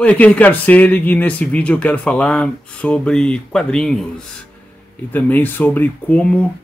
Oi, aqui é Ricardo Selig e nesse vídeo eu quero falar sobre quadrinhos e também sobre como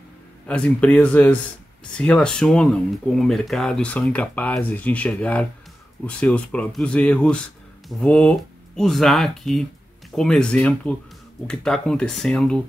as empresas se relacionam com o mercado e são incapazes de enxergar os seus próprios erros. Vou usar aqui como exemplo o que está acontecendo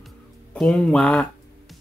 com a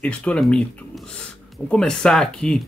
editora Mitos. Vamos começar aqui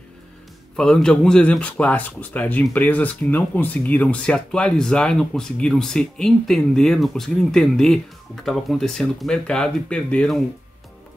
falando de alguns exemplos clássicos, tá? De empresas que não conseguiram se atualizar, não conseguiram se entender, não conseguiram entender o que estava acontecendo com o mercado e perderam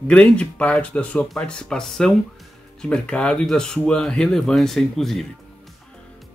grande parte da sua participação de mercado e da sua relevância, inclusive.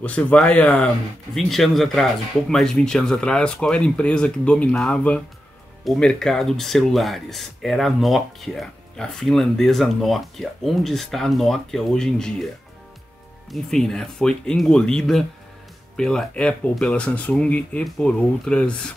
Você vai a 20 anos atrás, um pouco mais de 20 anos atrás, qual era a empresa que dominava o mercado de celulares? Era a Nokia, a finlandesa Nokia. Onde está a Nokia hoje em dia? Enfim, né, foi engolida pela Apple, pela Samsung e por outras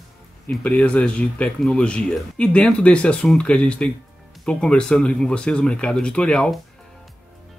empresas de tecnologia. E dentro desse assunto que a gente tem, estou conversando aqui com vocês, o mercado editorial,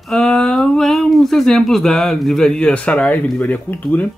uh, é uns exemplos da livraria Saraiva, livraria Cultura,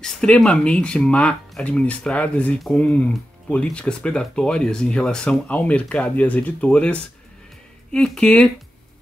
extremamente má administradas e com políticas predatórias em relação ao mercado e às editoras, e que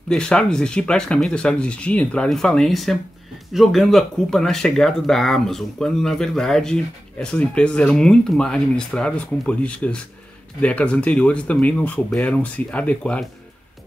deixaram de existir, praticamente deixaram de existir, entraram em falência, jogando a culpa na chegada da Amazon, quando na verdade essas empresas eram muito mal administradas com políticas de décadas anteriores e também não souberam se adequar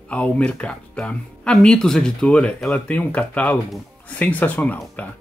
ao mercado, tá? A Mitos Editora, ela tem um catálogo sensacional, tá?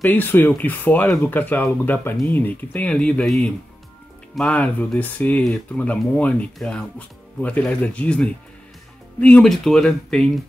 Penso eu que fora do catálogo da Panini, que tem ali daí Marvel, DC, Turma da Mônica, os materiais da Disney, Nenhuma editora tem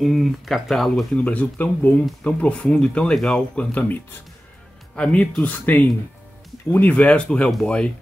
um catálogo aqui no Brasil tão bom, tão profundo e tão legal quanto a Mitos. A Mitos tem o universo do Hellboy,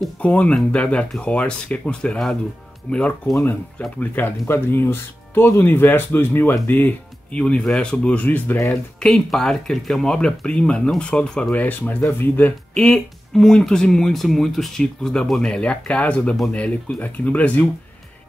o Conan da Dark Horse, que é considerado o melhor Conan já publicado em quadrinhos, todo o universo 2000 AD e o universo do Juiz Dredd, Ken Parker, que é uma obra-prima não só do faroeste, mas da vida, e muitos e muitos e muitos títulos da Bonelli, a casa da Bonelli aqui no Brasil,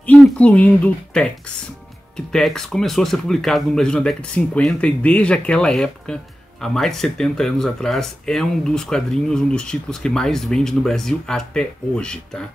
incluindo Tex. Que Tex começou a ser publicado no Brasil na década de 50 e desde aquela época, há mais de 70 anos atrás, é um dos quadrinhos, um dos títulos que mais vende no Brasil até hoje, tá?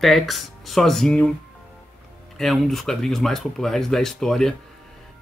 Tex, sozinho, é um dos quadrinhos mais populares da história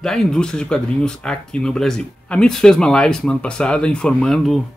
da indústria de quadrinhos aqui no Brasil. A Mitos fez uma live semana passada informando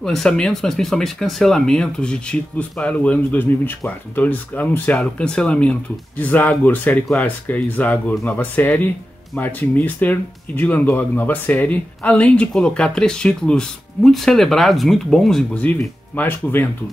lançamentos, mas principalmente cancelamentos de títulos para o ano de 2024. Então eles anunciaram cancelamento de Zagor série clássica e Zagor nova série, Martin Mister e Dylan Dog nova série, além de colocar três títulos muito celebrados, muito bons inclusive, Mágico Vento,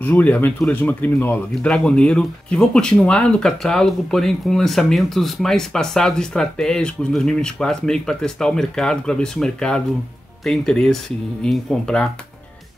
Júlia, Aventura de uma Criminóloga e Dragoneiro, que vão continuar no catálogo, porém com lançamentos mais passados e estratégicos em 2024, meio que para testar o mercado, para ver se o mercado tem interesse em comprar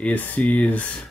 esses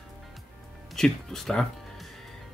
títulos, tá?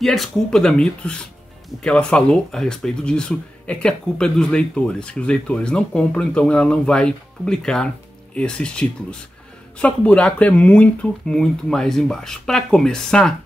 E a desculpa da Mitos, o que ela falou a respeito disso, é que a culpa é dos leitores, que os leitores não compram, então ela não vai publicar esses títulos. Só que o buraco é muito, muito mais embaixo. Para começar,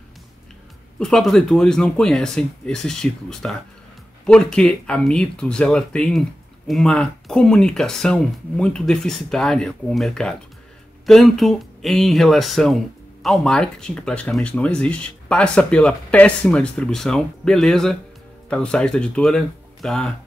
os próprios leitores não conhecem esses títulos, tá? Porque a Mitos ela tem uma comunicação muito deficitária com o mercado tanto em relação ao marketing, que praticamente não existe, passa pela péssima distribuição, beleza, tá no site da editora, tá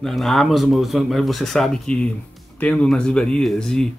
na, na Amazon, mas você sabe que tendo nas livrarias e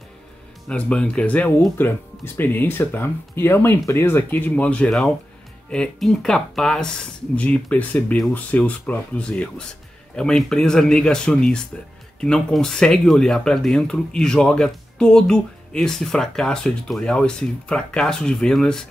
nas bancas é outra experiência, tá? E é uma empresa que, de modo geral, é incapaz de perceber os seus próprios erros. É uma empresa negacionista que não consegue olhar para dentro e joga todo esse fracasso editorial, esse fracasso de vendas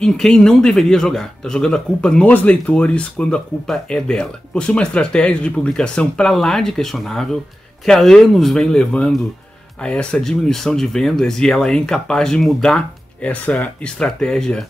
em quem não deveria jogar. Está jogando a culpa nos leitores quando a culpa é dela. Possui uma estratégia de publicação para lá de questionável, que há anos vem levando a essa diminuição de vendas e ela é incapaz de mudar essa estratégia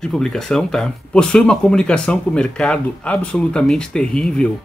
de publicação, tá? Possui uma comunicação com o mercado absolutamente terrível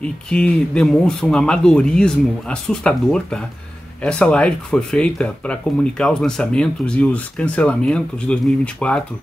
e que demonstra um amadorismo assustador, tá? Essa live que foi feita para comunicar os lançamentos e os cancelamentos de 2024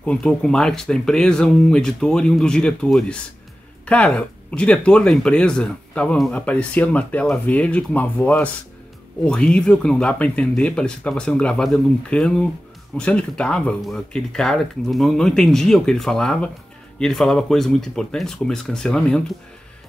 contou com o marketing da empresa, um editor e um dos diretores. Cara, o diretor da empresa tava, aparecia numa tela verde com uma voz horrível que não dá para entender, parecia que estava sendo gravado dentro de um cano, Não sei onde que estava aquele cara que não, não entendia o que ele falava, e ele falava coisas muito importantes, como esse cancelamento,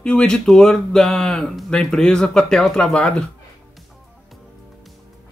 e o editor da, da empresa com a tela travada.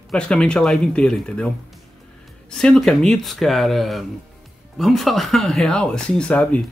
Praticamente a live inteira, entendeu? Sendo que a Mitos, cara, vamos falar real, assim, sabe?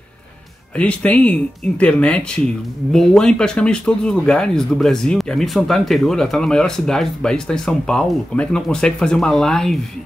A gente tem internet boa em praticamente todos os lugares do Brasil. E a Mitos não está no interior, ela está na maior cidade do país, está em São Paulo. Como é que não consegue fazer uma live?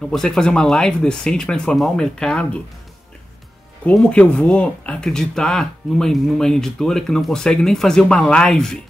Não consegue fazer uma live decente para informar o mercado? Como que eu vou acreditar numa, numa editora que não consegue nem fazer uma live?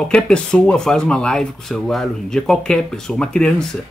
Qualquer pessoa faz uma live com o celular hoje em dia, qualquer pessoa, uma criança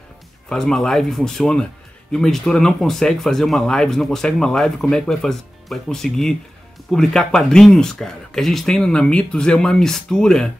faz uma live e funciona. E uma editora não consegue fazer uma live, não consegue uma live, como é que vai, fazer, vai conseguir publicar quadrinhos, cara? O que a gente tem na Mitos é uma mistura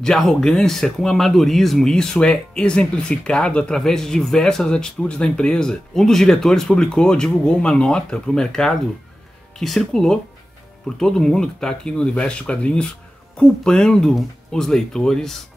de arrogância com amadorismo, e isso é exemplificado através de diversas atitudes da empresa. Um dos diretores publicou, divulgou uma nota para o mercado que circulou por todo mundo que está aqui no universo de quadrinhos, culpando os leitores.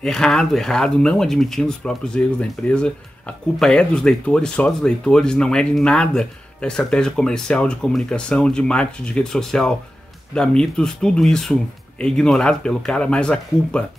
Errado, errado, não admitindo os próprios erros da empresa. A culpa é dos leitores, só dos leitores, não é de nada da estratégia comercial, de comunicação, de marketing, de rede social da Mitos. Tudo isso é ignorado pelo cara, mas a culpa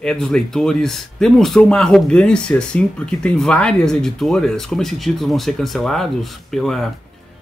é dos leitores. Demonstrou uma arrogância, assim, porque tem várias editoras, como esses títulos vão ser cancelados pela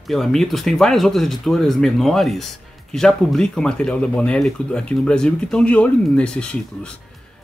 pela Mitos, tem várias outras editoras menores que já publicam material da Bonelli aqui no Brasil e que estão de olho nesses títulos.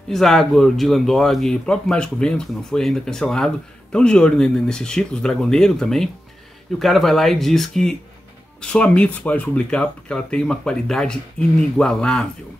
Isagor, Dylan Dog, próprio Mágico Vento, que não foi ainda cancelado, estão de olho nesses títulos, Dragoneiro também. E o cara vai lá e diz que só a Mitos pode publicar porque ela tem uma qualidade inigualável.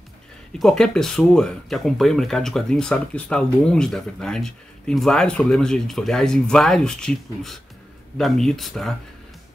E qualquer pessoa que acompanha o mercado de quadrinhos sabe que isso está longe da verdade. Tem vários problemas editoriais em vários títulos da Mitos, tá?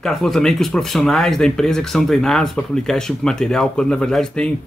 Cara falou também que os profissionais da empresa que são treinados para publicar esse tipo de material, quando na verdade tem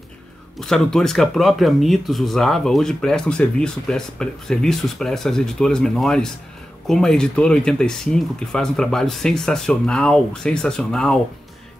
os tradutores que a própria Mitos usava, hoje prestam serviço, prestam, serviços para essas editoras menores, como a editora 85, que faz um trabalho sensacional, sensacional,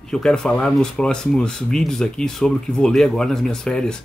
que eu quero falar nos próximos vídeos aqui sobre o que vou ler agora nas minhas férias.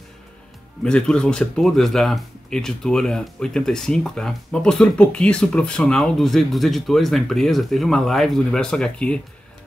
Minhas leituras vão ser todas da editora 85, tá? Uma postura pouquíssimo profissional dos, dos editores da empresa. Teve uma live do Universo HQ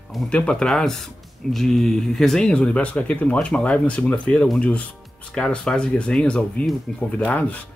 há um tempo atrás de resenhas. O Universo HQ tem uma ótima live na segunda-feira, onde os, os, caras fazem resenhas ao vivo com convidados,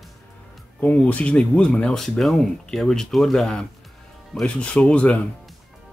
com o Sidney Guzman, né, o Sidão, que é o editor da Maurício de Souza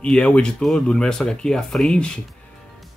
e é o editor do Universo HQ à frente.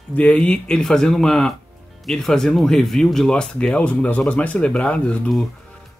E daí ele fazendo uma ele fazendo um review de Lost Girls, uma das obras mais celebradas do,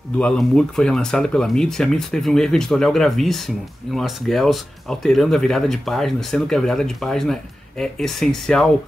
do Alan Moore, que foi relançada pela Mitos, e a Mitos teve um erro editorial gravíssimo em Lost Girls, alterando a virada de página, sendo que a virada de página é essencial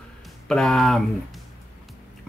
para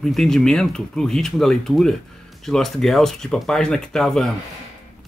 o entendimento, para o ritmo da leitura de Lost Girls, tipo a página que estava,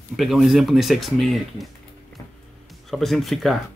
vou pegar um exemplo nesse X-Men aqui, só para exemplificar.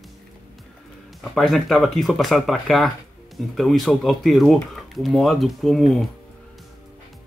A página que estava aqui foi passada para cá, então isso alterou o modo como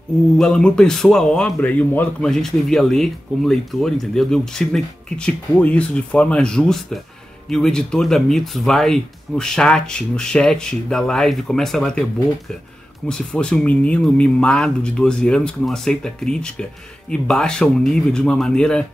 o Alan Moore pensou a obra e o modo como a gente devia ler como leitor, entendeu? O Sidney criticou isso de forma justa e o editor da Mitos vai no chat, no chat da live, começa a bater boca, como se fosse um menino mimado de 12 anos que não aceita crítica e baixa o nível de uma maneira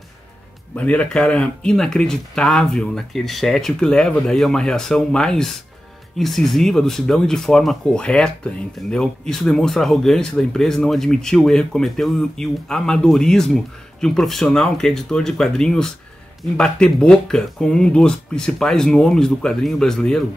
maneira cara inacreditável naquele chat, o que leva daí a uma reação mais incisiva do Sidão e de forma correta, entendeu? Isso demonstra a arrogância da empresa não admitir o erro que cometeu e o amadorismo de um profissional que é editor de quadrinhos em bater boca com um dos principais nomes do quadrinho brasileiro.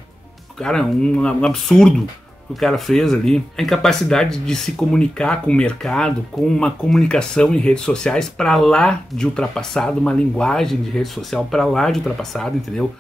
Cara, um, um absurdo que o cara fez ali. A incapacidade de se comunicar com o mercado, com uma comunicação em redes sociais para lá de ultrapassado, uma linguagem de rede social para lá de ultrapassado, entendeu?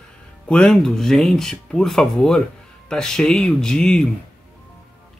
Quando, gente, por favor, tá cheio de,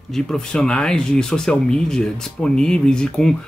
de profissionais de social media disponíveis e com,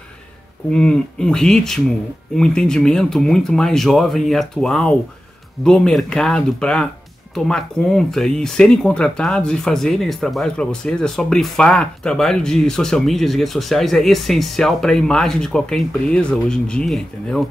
com um ritmo, um entendimento muito mais jovem e atual do mercado para tomar conta e serem contratados e fazerem esse trabalho para vocês, é só brifar. O trabalho de social media, de redes sociais é essencial para a imagem de qualquer empresa hoje em dia, entendeu?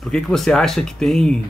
Por que, que você acha que tem,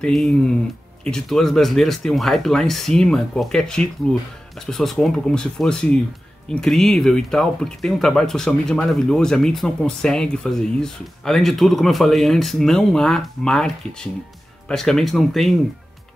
tem editoras brasileiras têm um hype lá em cima, qualquer título as pessoas compram como se fosse incrível e tal, porque tem um trabalho de social media maravilhoso e a Mitos não consegue fazer isso. Além de tudo, como eu falei antes, não há marketing. Praticamente não tem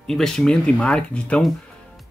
investimento em marketing. Então,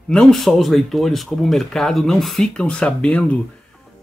não só os leitores, como o mercado não ficam sabendo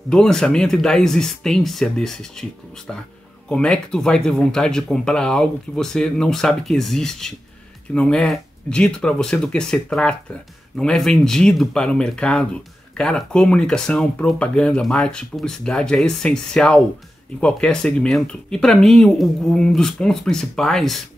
do lançamento e da existência desses títulos, tá? Como é que tu vai ter vontade de comprar algo que você não sabe que existe, que não é dito para você do que se trata, não é vendido para o mercado? Cara, comunicação, propaganda, marketing, publicidade é essencial em qualquer segmento. E para mim, o, um dos pontos principais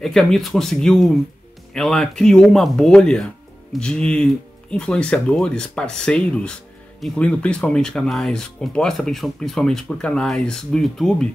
é que a Mitos conseguiu, ela criou uma bolha de influenciadores, parceiros, incluindo principalmente canais, composta principalmente por canais do YouTube,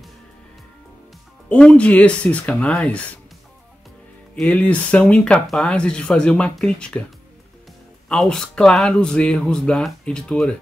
onde esses canais eles são incapazes de fazer uma crítica aos claros erros da editora.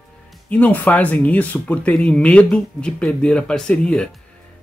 E não fazem isso por terem medo de perder a parceria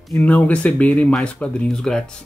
e não receberem mais quadrinhos grátis.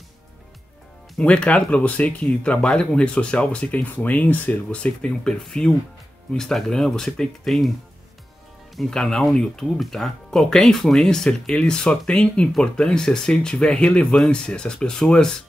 Um recado para você que trabalha com rede social, você que é influencer, você que tem um perfil no Instagram, você que tem um canal no YouTube, tá? Qualquer influencer, ele só tem importância se ele tiver relevância, se as pessoas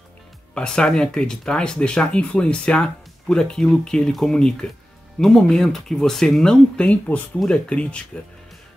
passarem a acreditar e se deixar influenciar por aquilo que ele comunica. No momento que você não tem postura crítica,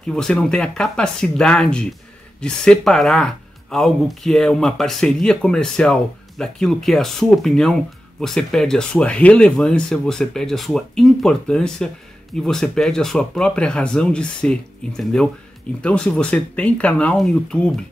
que você não tem a capacidade de separar algo que é uma parceria comercial daquilo que é a sua opinião, você perde a sua relevância, você perde a sua importância e você perde a sua própria razão de ser, entendeu? Então, se você tem canal no YouTube,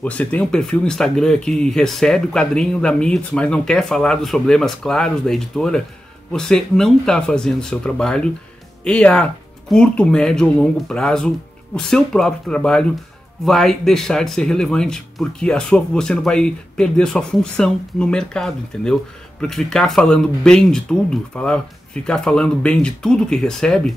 você tem um perfil no Instagram que recebe o quadrinho da Mitos, mas não quer falar dos problemas claros da editora, você não está fazendo o seu trabalho e a curto, médio ou longo prazo, o seu próprio trabalho vai deixar de ser relevante, porque a sua, você não vai perder sua função no mercado, entendeu? Porque ficar falando bem de tudo, falar, ficar falando bem de tudo que recebe,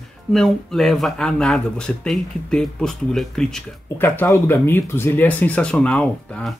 não leva a nada. Você tem que ter postura crítica. O catálogo da Mitos ele é sensacional, tá?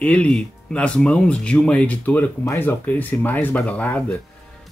Ele nas mãos de uma editora com mais alcance, mais badalada,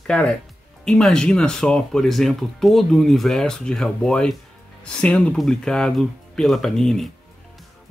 cara, imagina só, por exemplo, todo o universo de Hellboy sendo publicado pela Panini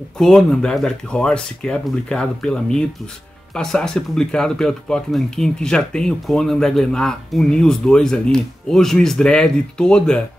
o Conan da Dark Horse, que é publicado pela Mitos, passar a ser publicado pela Pipoca Nankin, que já tem o Conan da Glenar, unir os dois ali. O Juiz Dredd, toda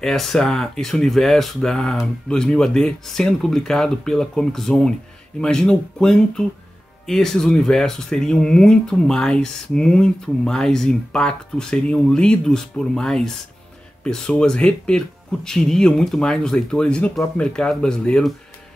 essa esse universo da 2000 AD sendo publicado pela Comic Zone. Imagina o quanto esses universos teriam muito mais, muito mais impacto, seriam lidos por mais pessoas, repercutiriam muito mais nos leitores e no próprio mercado brasileiro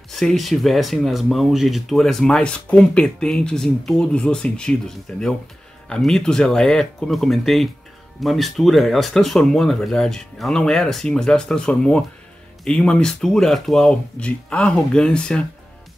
se estivessem nas mãos de editoras mais competentes em todos os sentidos, entendeu? A Mitos ela é, como eu comentei, uma mistura, ela se transformou na verdade. Ela não era assim, mas ela se transformou em uma mistura atual de arrogância,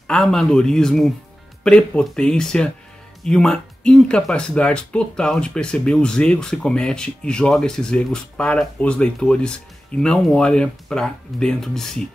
amadorismo, prepotência e uma incapacidade total de perceber os erros que comete e joga esses erros para os leitores e não olha para dentro de si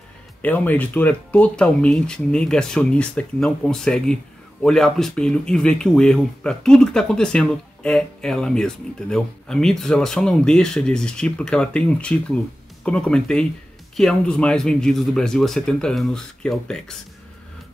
é uma editora totalmente negacionista que não consegue olhar para o espelho e ver que o erro para tudo que está acontecendo é ela mesma, entendeu? A Mitos ela só não deixa de existir porque ela tem um título, como eu comentei, que é um dos mais vendidos do Brasil há 70 anos, que é o Tex.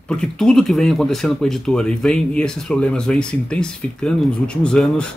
Porque tudo que vem acontecendo com a editora e vem e esses problemas vêm se intensificando nos últimos anos,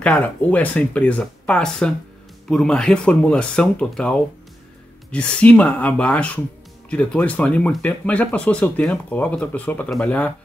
cara, ou essa empresa passa por uma reformulação total de cima a baixo, diretores estão ali muito tempo, mas já passou seu tempo, coloca outra pessoa para trabalhar,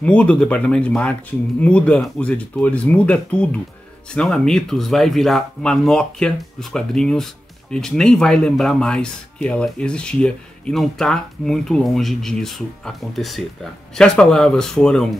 muda o departamento de marketing, muda os editores, muda tudo. Senão a Mitos vai virar uma Nokia dos quadrinhos, a gente nem vai lembrar mais que ela existia e não está muito longe disso acontecer, tá? Se as palavras foram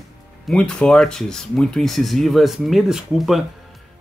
muito fortes, muito incisivas, me desculpa,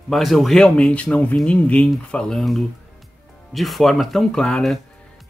mas eu realmente não vi ninguém falando de forma tão clara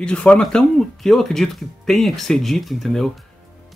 e de forma tão que eu acredito que tenha que ser dito, entendeu?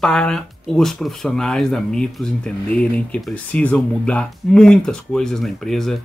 Para os profissionais da Mitos entenderem que precisam mudar muitas coisas na empresa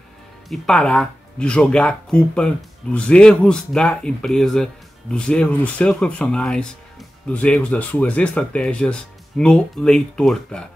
e parar de jogar a culpa dos erros da empresa, dos erros dos seus profissionais, dos erros das suas estratégias no leitor, tá?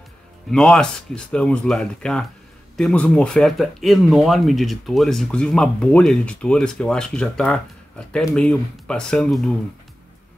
Nós que estamos do lado de cá temos uma oferta enorme de editoras, inclusive uma bolha de editoras que eu acho que já está até meio passando do,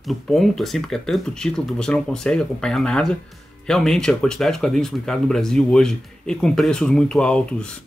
do ponto, assim, porque é tanto título que você não consegue acompanhar nada. Realmente, a quantidade de quadrinhos publicados no Brasil hoje e com preços muito altos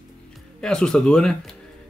é assustadora.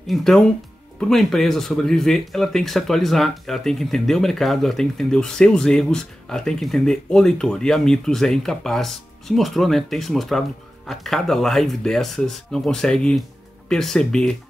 Então, para uma empresa sobreviver, ela tem que se atualizar, ela tem que entender o mercado, ela tem que entender os seus erros, ela tem que entender o leitor. E a Mitos é incapaz, se mostrou, né? Tem se mostrado a cada live dessas, não consegue perceber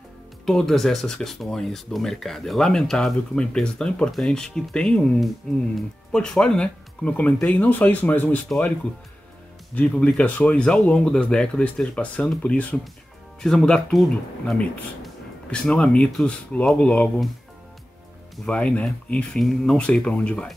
todas essas questões do mercado. É lamentável que uma empresa tão importante que tem um, um portfólio, né? Como eu comentei, não só isso, mas um histórico de publicações ao longo das décadas esteja passando por isso. Precisa mudar tudo na Mitos. Porque senão a Mitos logo logo vai, né? Enfim, não sei para onde vai.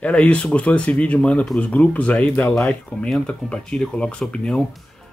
Era isso, gostou desse vídeo? Manda para os grupos aí, dá like, comenta, compartilha, coloca sua opinião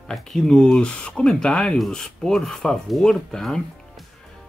aqui nos comentários, por favor, tá?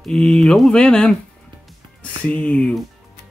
E vamos ver, né? Se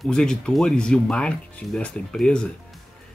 os editores e o marketing desta empresa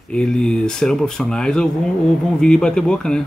eles serão profissionais ou vão, ou vão vir bater boca, né?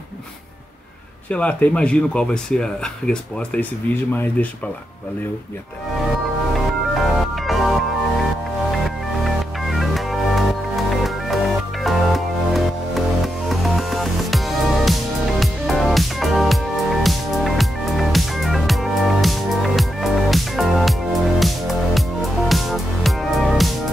Sei lá, até imagino qual vai ser a resposta a esse vídeo, mas deixa pra lá. Valeu e até.